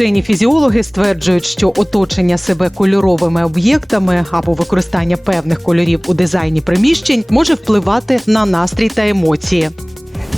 Вчені фізіологи стверджують, що оточення себе кольоровими об'єктами або використання певних кольорів у дизайні приміщень може впливати на настрій та емоції.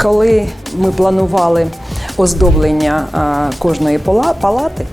Коли ми планували оздоблення кожної пала- палати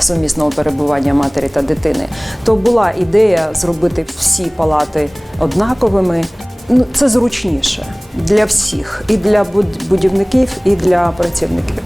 сумісного перебування матері та дитини, то була ідея зробити всі палати однаковими. Ну, це зручніше для всіх, і для буд- будівників, і для працівників.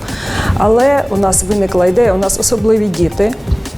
Але у нас виникла ідея, у нас особливі діти.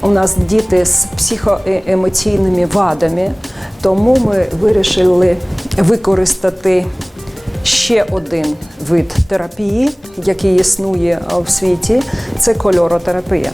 У нас діти з психоемоційними вадами, тому ми вирішили використати ще один вид терапії, який існує в світі, це кольоротерапія.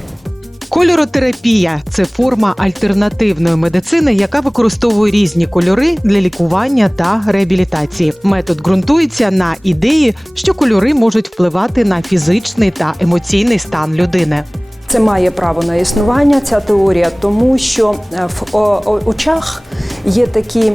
Кольоротерапія це форма альтернативної медицини, яка використовує різні кольори для лікування та реабілітації. Метод ґрунтується на ідеї, що кольори можуть впливати на фізичний та емоційний стан людини. Це має право на існування, ця теорія, тому що е, в очах є такі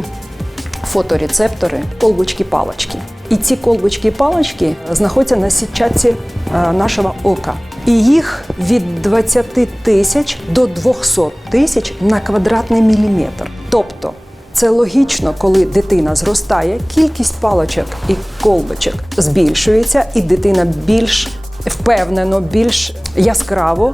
фоторецептори, колбочки-палочки. І ці колбочки-палочки знаходяться на сітчатці е, нашого ока. І їх від 20 тисяч до 200 тисяч на квадратний міліметр. Тобто це логічно, коли дитина зростає, кількість палочок і колбочок збільшується, і дитина більш впевнено, більш яскраво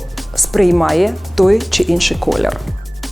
сприймає той чи інший колір.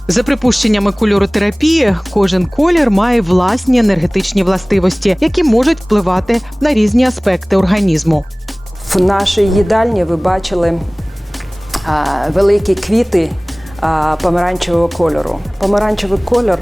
За припущеннями кольоротерапії, кожен колір має власні енергетичні властивості, які можуть впливати на різні аспекти організму. В нашій їдальні ви бачили а, великі квіти а, помаранчевого кольору. Помаранчевий кольор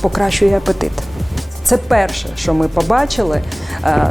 покращує апетит. Це перше, що ми побачили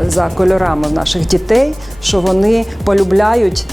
за кольорами наших дітей, що вони полюбляють,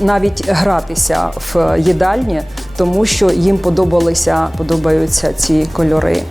навіть гратися в їдальні, тому що їм подобалися, подобаються ці кольори.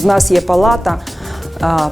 В нас є палата,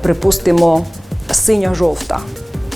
припустимо, синьо-жовта.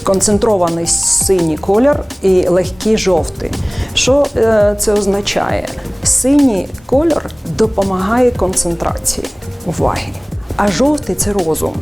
Концентрований синій колір і легкий жовтий. Що е, це означає? Синій колір допомагає концентрації уваги, а жовтий це розум.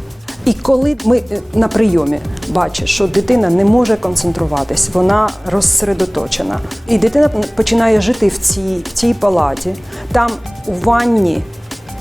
І коли ми е, на прийомі бачимо, що дитина не може концентруватись, вона розсередоточена, і дитина починає жити в цій, в цій палаті, там у ванні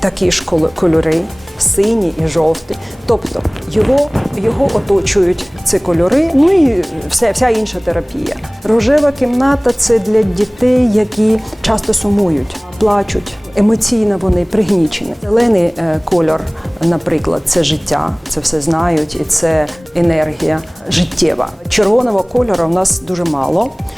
такі ж кольори, сині і жовті. Тобто його, його оточують ці кольори, ну і вся, вся інша терапія. Рожева кімната це для дітей, які часто сумують, плачуть. Емоційно вони пригнічені. Зелений е, кольор, наприклад, це життя, це все знають, і це енергія життєва. Червоного кольору в нас дуже мало,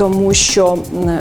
тому що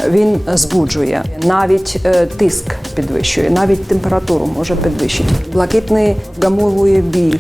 він збуджує, навіть е, тиск підвищує, навіть температуру може підвищити. Блакитний вгамовує біль,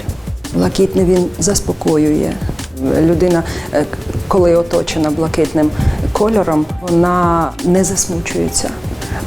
блакитний він заспокоює. Людина, е, коли оточена блакитним кольором, вона не засмучується.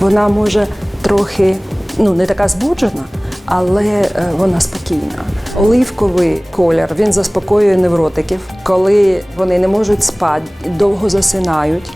Вона може трохи ну не така збуджена, але е, вона спокійна. Оливковий колір він заспокоює невротиків. Коли вони не можуть спати, довго засинають,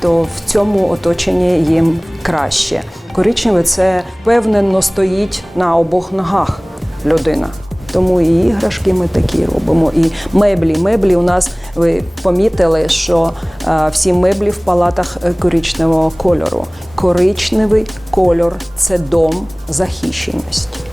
то в цьому оточенні їм краще. Коричневий це впевнено стоїть на обох ногах людина. Тому і іграшки ми такі робимо, і меблі. Меблі у нас ви помітили, що е, всі меблі в палатах е, коричневого кольору. Коричневий кольор це дом захищеності.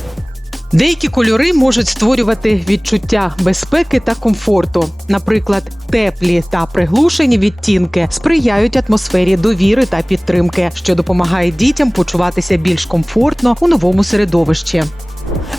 Деякі кольори можуть створювати відчуття безпеки та комфорту. Наприклад, теплі та приглушені відтінки сприяють атмосфері довіри та підтримки, що допомагає дітям почуватися більш комфортно у новому середовищі.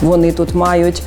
Вони тут мають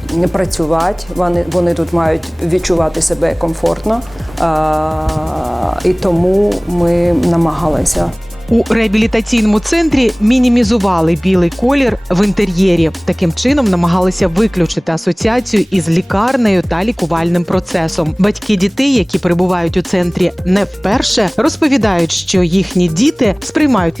працювати, вони, вони тут мають відчувати себе комфортно. А, і тому ми намагалися У реабілітаційному центрі мінімізували білий колір в інтер'єрі. Таким чином намагалися виключити асоціацію із лікарнею та лікувальним процесом. Батьки дітей, які перебувають у центрі не вперше, розповідають, що їхні діти сприймають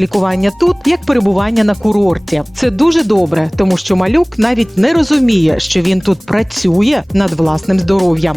лікування тут як перебування на курорті. Це дуже добре, тому що малюк навіть не розуміє, що він тут працює над власним здоров'ям.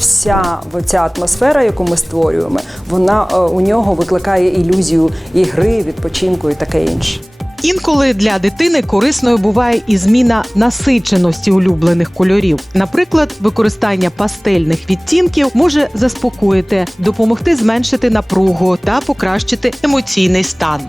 Вся ця атмосфера, яку ми створюємо, вона е, у нього викликає ілюзію ігри, відпочинку і таке інше. Інколи для дитини корисною буває і зміна насиченості улюблених кольорів. Наприклад, використання пастельних відтінків може заспокоїти, допомогти зменшити напругу та покращити емоційний стан.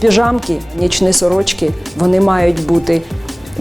Піжамки, нічні сорочки, вони мають бути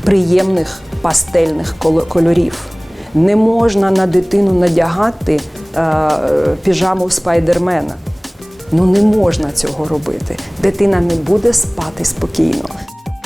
приємних пастельних кольорів. Не можна на дитину надягати е, піжаму спайдермена. Ну не можна цього робити. Дитина не буде спати спокійно.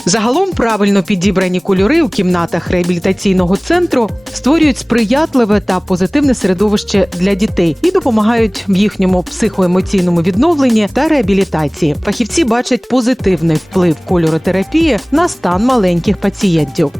Загалом правильно підібрані кольори у кімнатах реабілітаційного центру створюють сприятливе та позитивне середовище для дітей і допомагають в їхньому психоемоційному відновленні та реабілітації. Фахівці бачать позитивний вплив кольоротерапії на стан маленьких пацієнтів.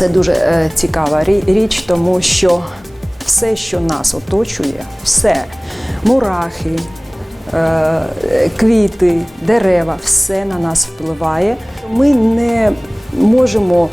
Це дуже е, цікава річ, тому що все, що нас оточує, все мурахи, е, квіти, дерева, все на нас впливає. Ми не можемо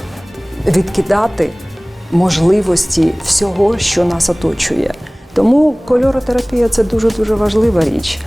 відкидати можливості всього, що нас оточує. Тому кольоротерапія це дуже дуже важлива річ.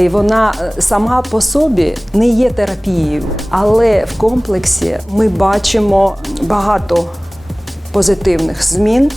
І вона е, сама по собі не є терапією, але в комплексі ми бачимо багато позитивних змін,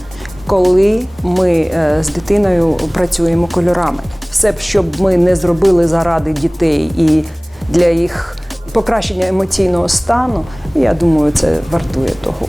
коли ми е, з дитиною працюємо кольорами. Все, б, щоб ми не зробили заради дітей і для їх покращення емоційного стану, я думаю, це вартує того.